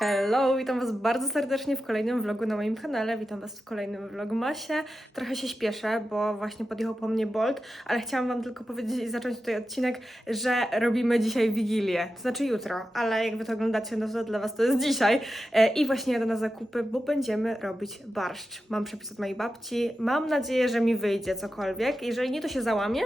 Hello, witam Was bardzo serdecznie w kolejnym vlogu na moim kanale. Witam Was w kolejnym vlogmasie. Trochę się śpieszę, bo właśnie podjechał po mnie Bolt, ale chciałam Wam tylko powiedzieć i zacząć tutaj odcinek, że robimy dzisiaj Wigilię. To znaczy jutro, ale jak Wy to oglądacie, no to dla Was to jest dzisiaj. E, I właśnie jadę na zakupy, bo będziemy robić barszcz. Mam przepis od mojej babci. Mam nadzieję, że mi wyjdzie cokolwiek. Jeżeli nie, to się załamie.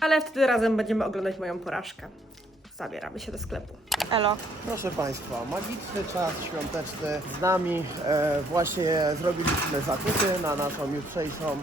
Ale wtedy razem będziemy oglądać moją porażkę. Zabieramy się do sklepu. Elo. Proszę Państwa, magiczny czas świąteczny z nami. E, właśnie zrobiliśmy zakupy na naszą jutrzejszą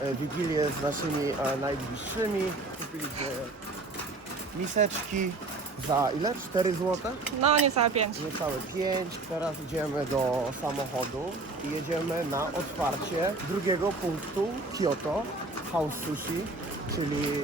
e, wigilię z naszymi e, najbliższymi. Kupiliśmy miseczki za ile? 4 zł? No, niecałe pięć. Niecałe 5. Teraz idziemy do samochodu i jedziemy na otwarcie drugiego punktu Kyoto House Sushi, czyli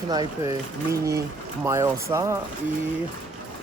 knajpy mini Majosa i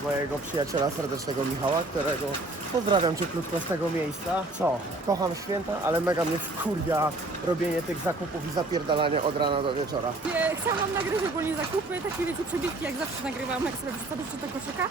mojego przyjaciela serdecznego Michała, którego pozdrawiam cieplutko z tego miejsca. Co? Kocham święta, ale mega mnie wkurwia robienie tych zakupów i zapierdalanie od rana do wieczora. Nie, Chciałam nagrać ogólnie zakupy, takie wiecie, przebitki jak zawsze nagrywam, jak sobie wstawisz do koszyka,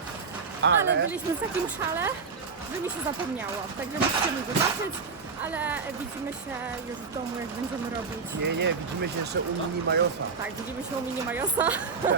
ale... Ale- byliśmy w takim szale, że mi się zapomniało, także musicie mi wybaczyć, ale widzimy się już w domu, jak będziemy robić. Nie, nie, widzimy się jeszcze u mini Majosa. Tak, widzimy się u Mini Majosa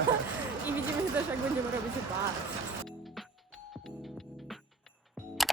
i widzimy się też, jak będziemy robić barszcz.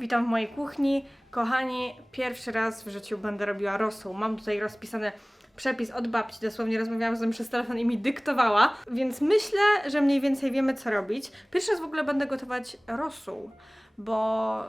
Witam w mojej kuchni. Kochani, pierwszy raz w życiu będę robiła rosół. Mam tutaj rozpisany przepis od babci, dosłownie rozmawiałam z nią przez telefon i mi dyktowała, więc myślę, że mniej więcej wiemy co robić. Pierwszy raz w ogóle będę gotować rosół, bo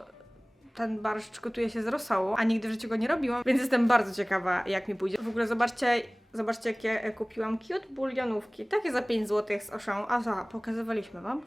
ten barszcz gotuje się z rosołu, a nigdy w życiu go nie robiłam, więc jestem bardzo ciekawa jak mi pójdzie. W ogóle zobaczcie, zobaczcie jakie kupiłam cute bulionówki, takie za 5 zł z Oszą. A za, pokazywaliśmy Wam?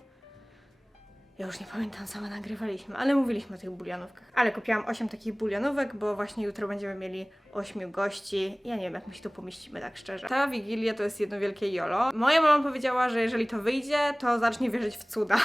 Ja już nie pamiętam, sama nagrywaliśmy, ale mówiliśmy o tych bulionówkach. Ale kupiłam 8 takich bulionówek, bo właśnie jutro będziemy mieli 8 gości. Ja nie wiem, jak my się tu pomieścimy, tak szczerze. Ta wigilia to jest jedno wielkie jolo. Moja mama powiedziała, że jeżeli to wyjdzie, to zacznie wierzyć w cuda.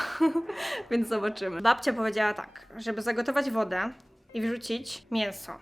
Więc zobaczymy. Babcia powiedziała tak, żeby zagotować wodę i wrzucić mięso.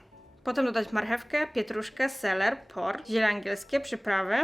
Potem dodać marchewkę, pietruszkę, seler, por, ziele angielskie, przyprawy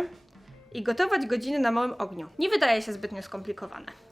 i gotować godziny na małym ogniu. Nie wydaje się zbytnio skomplikowane.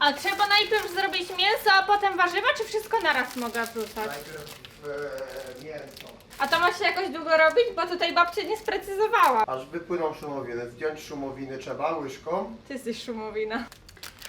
A trzeba najpierw zrobić mięso, a potem warzywa, czy wszystko naraz mogę wrzucać? Najpierw e, mięso. A to ma się jakoś długo robić, bo tutaj babcia nie sprecyzowała. Aż wypłyną szumowiny. Zdjąć szumowiny trzeba łyżką. Ty jesteś szumowina.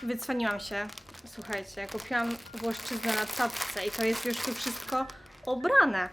Wycwaniłam się. Słuchajcie, kupiłam włoszczyznę na czapce i to jest już tu wszystko obrane.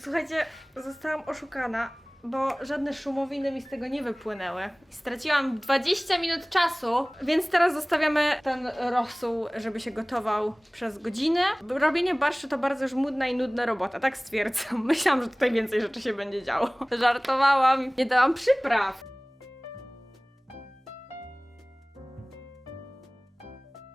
Słuchajcie, zostałam oszukana, bo żadne szumowiny mi z tego nie wypłynęły. Straciłam 20 minut czasu, więc teraz zostawiamy ten rosół, żeby się gotował przez godzinę. Robienie barszczu to bardzo żmudna i nudna robota, tak stwierdzam. Myślałam, że tutaj więcej rzeczy się będzie działo. Żartowałam, nie dałam przypraw.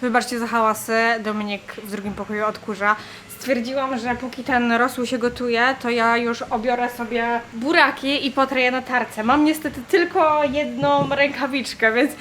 Wybaczcie za hałasy, Dominik w drugim pokoju odkurza. Stwierdziłam, że póki ten rosół się gotuje, to ja już obiorę sobie buraki i potrę je na tarce. Mam niestety tylko jedną rękawiczkę, więc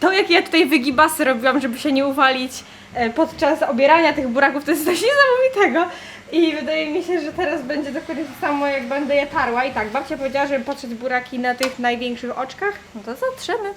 to jakie ja tutaj wygibasy robiłam, żeby się nie uwalić e, podczas obierania tych buraków, to jest coś niesamowitego. I wydaje mi się, że teraz będzie dokładnie to samo, jak będę je tarła. I tak, babcia powiedziała, żeby potrzeć buraki na tych największych oczkach. No to zatrzemy.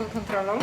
Pod kontrolą.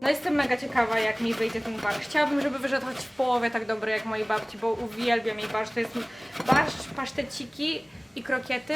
No jestem mega ciekawa, jak mi wyjdzie ten barszcz. Chciałabym, żeby wyszedł choć w połowie tak dobry jak mojej babci, bo uwielbiam jej barszcz. To jest barszcz, paszteciki i krokiety.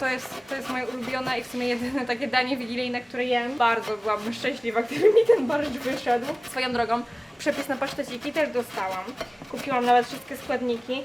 To jest, to jest moje ulubione i w sumie jedyne takie danie wigilijne, które jem. Bardzo byłabym szczęśliwa, gdyby mi ten barszcz wyszedł. Swoją drogą, przepis na paszteciki też dostałam. Kupiłam nawet wszystkie składniki.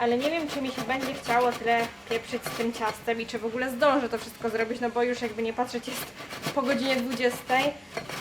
Ale nie wiem, czy mi się będzie chciało tyle pieprzyć z tym ciastem i czy w ogóle zdążę to wszystko zrobić, no bo już jakby nie patrzeć jest po godzinie 20,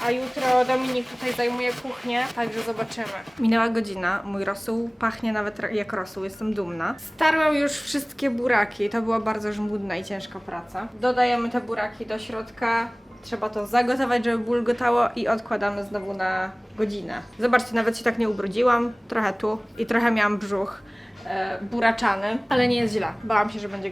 a jutro Dominik tutaj zajmuje kuchnię, także zobaczymy. Minęła godzina, mój rosół pachnie nawet jak rosół, jestem dumna. Starłam już wszystkie buraki, to była bardzo żmudna i ciężka praca. Dodajemy te buraki do środka, Trzeba to zagotować, żeby bulgotało i odkładamy znowu na godzinę. Zobaczcie, nawet się tak nie ubrudziłam. Trochę tu i trochę miałam brzuch. E, buraczany, ale nie jest źle. Bałam się, że będzie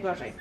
gorzej.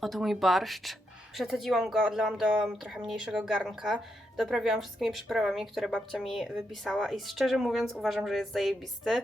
Oto mój barszcz. Przesadziłam go, odlałam do trochę mniejszego garnka. Doprawiłam wszystkimi przyprawami, które babcia mi wypisała i szczerze mówiąc uważam, że jest zajebisty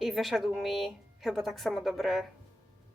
i wyszedł mi chyba tak samo dobry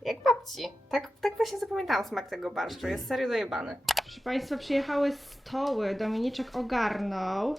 jak babci. Tak, tak właśnie zapamiętałam smak tego barszczu, jest serio dojebany. Proszę Państwa, przyjechały stoły, Dominiczek ogarnął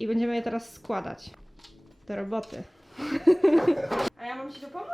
i będziemy je teraz składać. Do roboty. A ja mam Ci tu pomóc?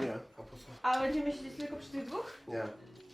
Nie, a po co? A będziemy siedzieć tylko przy tych dwóch? Nie,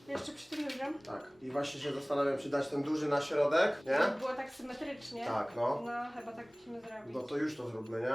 Jeszcze przy tym dużym? tak. I właśnie się zastanawiam, czy dać ten duży na środek, nie? Żeby było tak symetrycznie. Tak, no. No, chyba tak musimy zrobić. No to już to zróbmy, nie?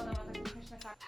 Ona ma takie śmieszne karty.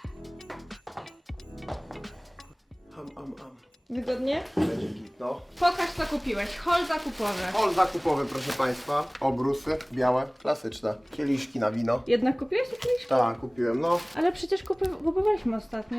Am, am, am. Wygodnie? Będzie git, no. Pokaż co kupiłeś. Hol zakupowy. Hol zakupowy, proszę Państwa. Obrusy, białe, klasyczne. Kieliszki na wino. Jednak kupiłeś jakieś? Tak, kupiłem, no. Ale przecież kupy- kupowaliśmy ostatnio.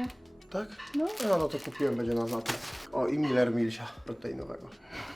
Tak? No. No, no to kupiłem, będzie na zapis. O, i Miller Milsia proteinowego.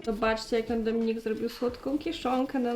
Zobaczcie, jak ten Dominik zrobił słodką kieszonkę na...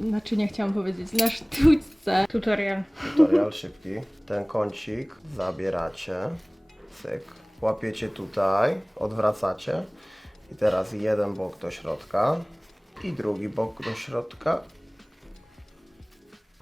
Znaczy, nie chciałam powiedzieć, na sztućce. Tutorial. Tutorial szybki. Ten kącik zabieracie. Cyk. Łapiecie tutaj, odwracacie. I teraz jeden bok do środka. I drugi bok do środka.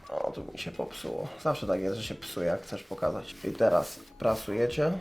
O, tu mi się popsuło. Zawsze tak jest, że się psuje, jak chcesz pokazać. I teraz prasujecie.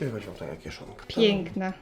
I weźmią tak jak kieszonkę. Piękne.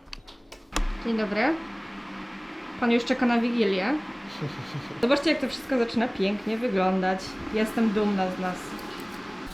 Dzień dobry. Pan już czeka na Wigilię. Zobaczcie, jak to wszystko zaczyna pięknie wyglądać. Jestem dumna z nas.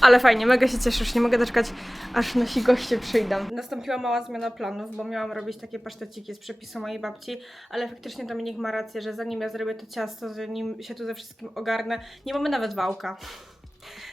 Ale fajnie, mega się cieszę, już nie mogę doczekać, aż nasi goście przyjdą. Nastąpiła mała zmiana planów, bo miałam robić takie paszteciki z przepisu mojej babci, ale faktycznie Dominik ma rację, że zanim ja zrobię to ciasto, zanim się tu ze wszystkim ogarnę, nie mamy nawet wałka.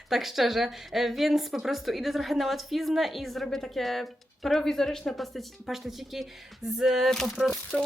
Tak szczerze, E, więc po prostu idę trochę na łatwiznę i zrobię takie prowizoryczne paszteciki z po prostu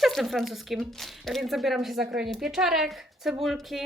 ciastem francuskim. Więc zabieram się za krojenie pieczarek, cebulki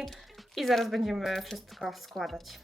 i zaraz będziemy wszystko składać.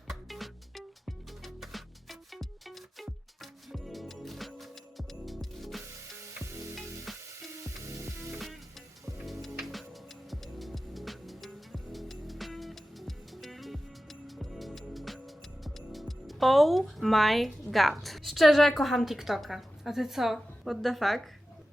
Oh my god. Szczerze kocham TikToka. A ty co? What the fuck?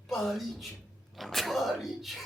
Palić. Palić.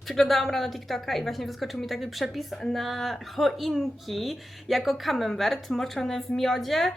Przyglądałam rano TikToka i właśnie wyskoczył mi taki przepis na choinki jako camembert moczony w miodzie,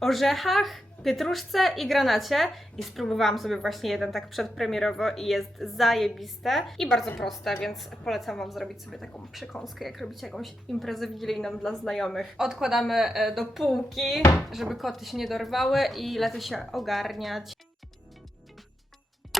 orzechach, pietruszce i granacie. I spróbowałam sobie właśnie jeden tak przedpremierowo i jest zajebiste i bardzo proste, więc polecam Wam zrobić sobie taką przekąskę, jak robicie jakąś imprezę wigilijną dla znajomych. Odkładamy e, do półki, żeby koty się nie dorwały i lecę się ogarniać.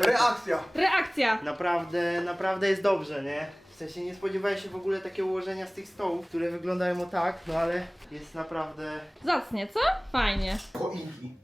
Reakcja. Reakcja! Naprawdę, naprawdę jest dobrze, nie? W sensie nie spodziewałem się w ogóle takiego ułożenia z tych stołów, które wyglądają o tak, no ale jest naprawdę... Zacnie, co? Fajnie. Choinki.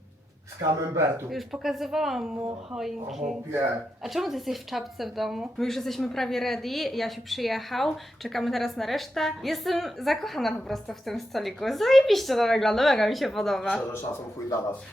Z camembertu. Już pokazywałam mu choinki. Chłopie. A czemu ty jesteś w czapce w domu? My już jesteśmy prawie ready, Jasiu przyjechał, czekamy teraz na resztę. Jestem zakochana po prostu w tym stoliku. Zajebiście to wygląda, mega mi się podoba. Szczerze szacun chuj dla was.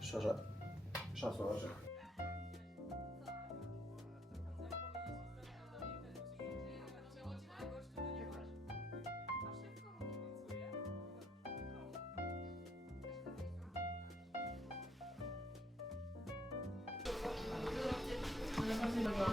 Szczerze. Szacun, że.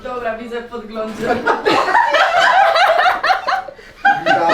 Dobra, widzę podglądzie. Witam.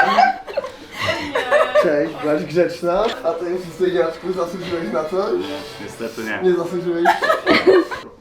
Cześć, byłaś grzeczna. A ty już słodziaczku zasłużyłeś na coś? Niestety nie. Nie zasłużyłeś?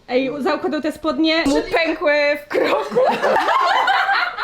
Ej, zakładał te spodnie, mu pękły w kroku.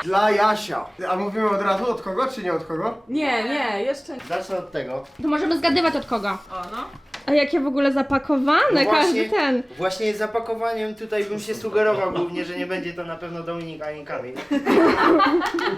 Dla Jasia. A mówimy od razu od kogo, czy nie od kogo? Nie, nie, jeszcze nie. Zacznę od tego. To możemy zgadywać od kogo. O, no. A jakie w ogóle zapakowane, No właśnie. każdy ten. Właśnie z zapakowaniem tutaj bym się sugerował głównie, że nie będzie to na pewno Dominik ani Kamil.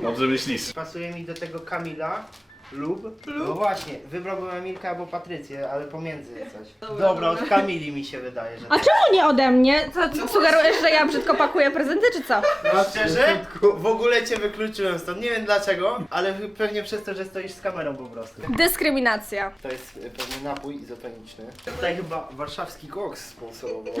Dobrze myślisz. Pasuje mi do tego Kamila Lub? No właśnie, wybrałbym Emilkę albo Patrycję, ale pomiędzy coś. Dobra, od Kamili mi się wydaje, że A czemu nie ode mnie? Co, co sugerujesz, że ja brzydko pakuję prezenty, czy co? No szczerze, w ogóle cię wykluczyłem stąd. Nie wiem dlaczego, ale pewnie przez to, że stoisz z kamerą po prostu. Dyskryminacja. To jest e, pewnie napój izotoniczny. Tutaj chyba warszawski koks sponsorował to.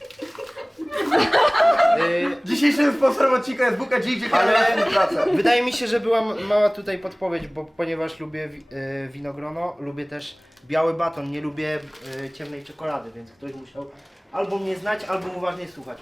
Y, Dzisiejszym sponsorem odcinka jest Buka Dzik, gdzie Ale- ale pracę. Wydaje mi się, że była m- mała tutaj podpowiedź, bo ponieważ lubię wi- e, winogrono, lubię też biały baton, nie lubię e, ciemnej czekolady, więc ktoś musiał albo mnie znać, albo uważnie słuchać.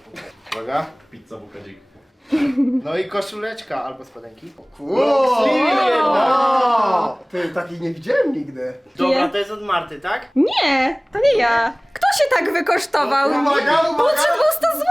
Uwaga. Pizza Bukadzik. No i koszuleczka albo spodenki. Wow! Ty, takich nie widziałem nigdy. Dobra, to jest od Marty, tak? Nie, to nie ja. Kto się tak wykosztował? Uwaga, uwaga! Budżet był 100 zł.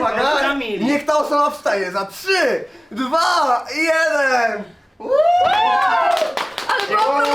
Uwaga! Niech ta osoba wstaje za 3, 2, 1! Była promocja, była promocja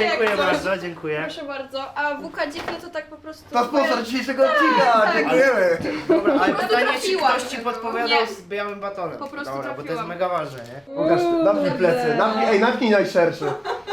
Dziękuję jak coś. bardzo, dziękuję. Proszę bardzo, a WKD no to tak po prostu... To sponsor dzisiejszego odcinka, dziękujemy. Dobra, ale to pytanie, czy trafiłam. ktoś ci podpowiadał Nie. z białym batonem. Po prostu Dobra, bo to jest trafiłam. mega ważne, nie? Pokaż, napnij plecy, napnij, ej, napnij najszerszy.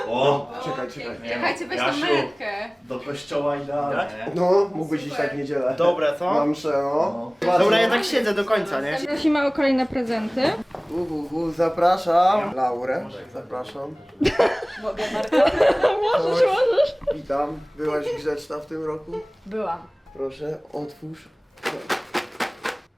O! Czekaj, czekaj. Czekajcie, weź tą Jasiu, metkę. Do kościoła idealnie. No, mógłbyś iść tak w niedzielę. Dobra, co? Mam mszę, no. Dobra, ja tak siedzę do końca, nie? Prosimy o kolejne prezenty. Uhuhu, zapraszam. Laurę, zapraszam. Mogę, Marta? Możesz, możesz. Witam. Byłaś grzeczna w tym roku? Byłam. Proszę, otwórz.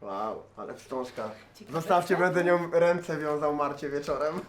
Wow, ale w wstążkach. Zostawcie, będę nią ręce wiązał Marcie wieczorem.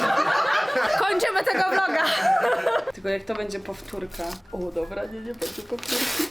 Kończymy tego vloga. Tylko jak to będzie powtórka. O, dobra, nie, nie będzie powtórki.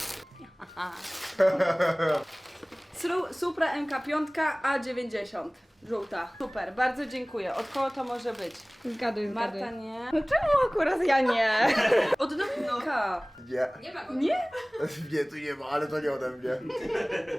Supra MK5 A90. Żółta. Super, bardzo dziękuję. Od kogo to może być? Zgaduj, zgaduj. Marta nie. Czemu akurat ja nie? Od Dominika. Nie. Nie? Nie, tu nie ma, ale to nie ode mnie.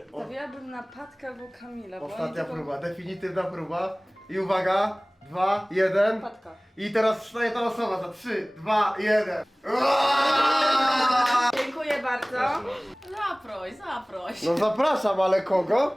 Stawiałabym na Patka albo Kamila. bo oni Ostatnia tylko- próba, definitywna próba. I uwaga, dwa, jeden. Patka. I teraz wstaje ta osoba za trzy, dwa, jeden. Dziękuję bardzo. Zaproś, zaproś. No zapraszam, ale kogo?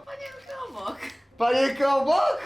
Obok. Panienkę obok?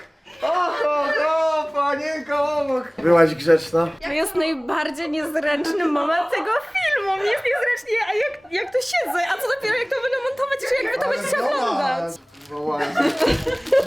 Oho, ho, panienko obok. Byłaś grzeczna? To jest najbardziej niezręczny moment tego filmu. Mnie jest niezręcznie, a jak, jak tu siedzę, a co dopiero jak to będę montować, czy jak wy to będziecie oglądać. No ładnie.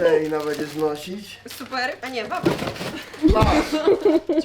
Ej, będziesz nosić? Super. A nie, baba.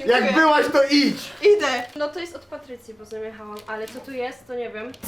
Jak byłaś, to idź! Idę. No to jest od Patrycji, bo zamiechałam, ale co tu jest, to nie wiem.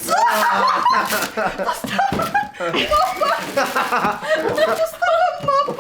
O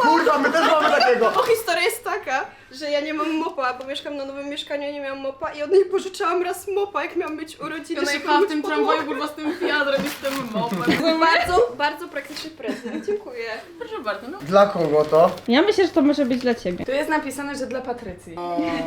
kurwa, my też mamy takiego! Bo historia jest taka, że ja nie mam mopa, bo mieszkam na nowym mieszkaniu, nie miałam mopa i od niej pożyczałam raz mopa, jak miałam być urodziny, Ona żeby jechała w tym podłogę. tramwaju, kurwa, z tym wiadrem i z tym mopem. Bardzo, bardzo praktyczny prezent, dziękuję. Proszę bardzo, no. Dla kogo to? Ja myślę, że to może być dla ciebie. Tu jest napisane, że dla Patrycji.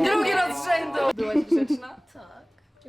Drugi raz z rzędu. Byłaś grzeczna? Tak,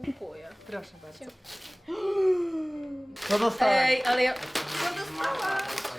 dziękuję. Proszę bardzo. Co dostałem? Ej, ale ja...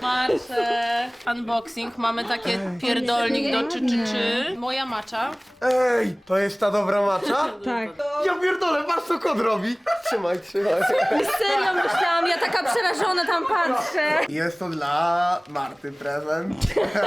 Marcze, unboxing, mamy takie pierdolnik do czy czy czy. Moja macza. Ej, to jest ta dobra macza? Tak. Ja pierdolę, patrz co kod robi! Trzymaj, trzymaj. Serio myślałam, ja taka przerażona tam patrzę. Jest to dla Marty prezent.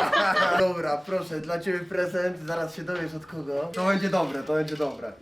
Dobra, proszę, dla ciebie prezent, zaraz się dowiesz od kogo. To będzie dobre, to będzie dobre.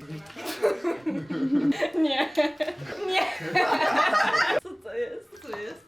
Nie. Co to jest? Co to jest?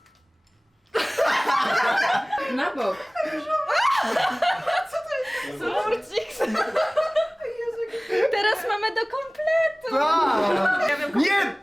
Na bok. Teraz mamy do kompletu. Tak! Nie!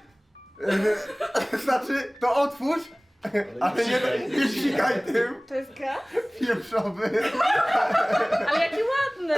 Znaczy, to otwórz, ale nie, nie ścigaj tym, To jest gra? pieprzowy. Ale jaki ładny.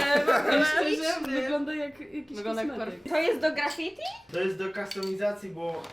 Szczerze, wygląda jak jakiś Wygląda jak kosmetyk. To jest do graffiti? To jest do kustomizacji, bo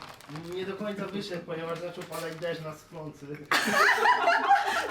nie do końca wyszedł, ponieważ zaczął padać deszcz na sklący.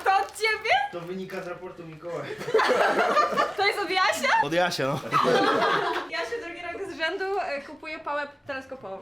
To od ciebie? To wynika z raportu Mikołaja. To jest od Jasia? Od Jasia, no. Jasia drugi rok z rzędu e, kupuje pałę teleskopową.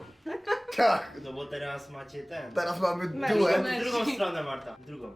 Tak, No bo teraz macie ten. teraz mamy Mężczyzn. duet. Drugą stronę, Marta. W drugą.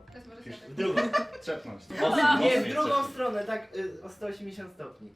W drugą. Trzepnąć. Nie, w drugą stronę, tak y, o 180 stopni.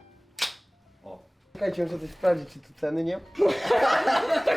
O. Czekajcie, muszę coś sprawdzić, czy tu ceny nie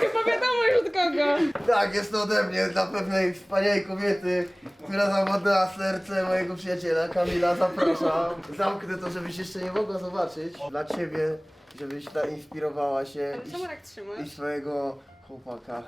Chyba wiadomo już od kogo. Tak, jest to ode mnie, dla pewnej wspaniałej kobiety, która zawodnęła serce mojego przyjaciela Kamila. Zapraszam. Zamknę to, żebyś jeszcze nie mogła zobaczyć. Dla ciebie, żebyś zainspirowała się i, Czemu tak trzymasz? i swojego chłopaka.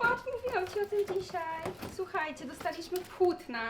Patrz, mówiłam ci o tym dzisiaj. Słuchajcie, dostaliśmy płótna.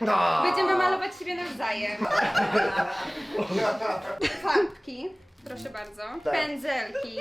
No. Będziemy malować siebie nawzajem. Farbki. Proszę bardzo. Tak. Pędzelki.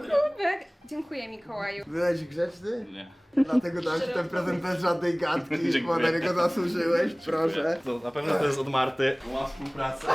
Kubek. Dziękuję Mikołaju. Byłeś grzeczny? Nie. Dlatego dałem ci ten prezent bez żadnej gadki, bo na niego zasłużyłeś, proszę. To na pewno to jest od Marty. Ma współpracę.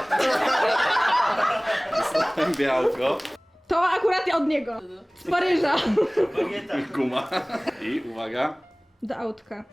Dostałem białko. To akurat od niego. Z Paryża. Guma. I uwaga. Do autka.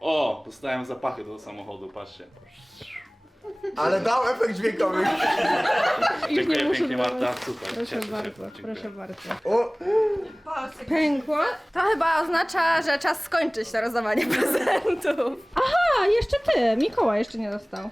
O, dostałem zapachy do samochodu, patrzcie. Ale dał efekt dźwiękowy. Dziękuję muszę pięknie dawać. Marta, super. Proszę Cieszę się. bardzo, Dziękuję. proszę bardzo. O, Pękło? To chyba oznacza, że czas skończyć to rozdawanie prezentów. A, jeszcze ty. Mikołaj jeszcze nie dostał.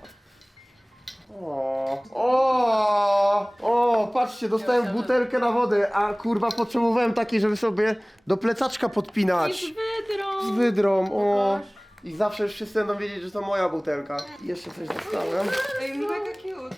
O, o, o, patrzcie, dostałem butelkę na wodę, a kurwa potrzebowałem takiej, żeby sobie do plecaczka podpinać. Wydrą. Z wydrą, o. I zawsze już wszyscy będą wiedzieć, że to moja butelka. I jeszcze coś dostałem. Ej, mega cute.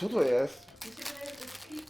Co to jest?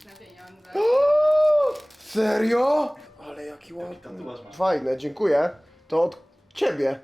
Na pieniądze. O, serio? Ale jaki ładny. Fajne, dziękuję. To od ciebie.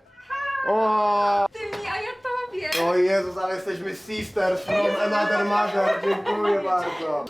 O, Ty mi, a ja tobie. O Jezus, ale jesteśmy sisters from another mother. Dziękuję bardzo.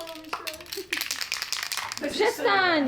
Przestań.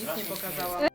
Nic nie pokazała.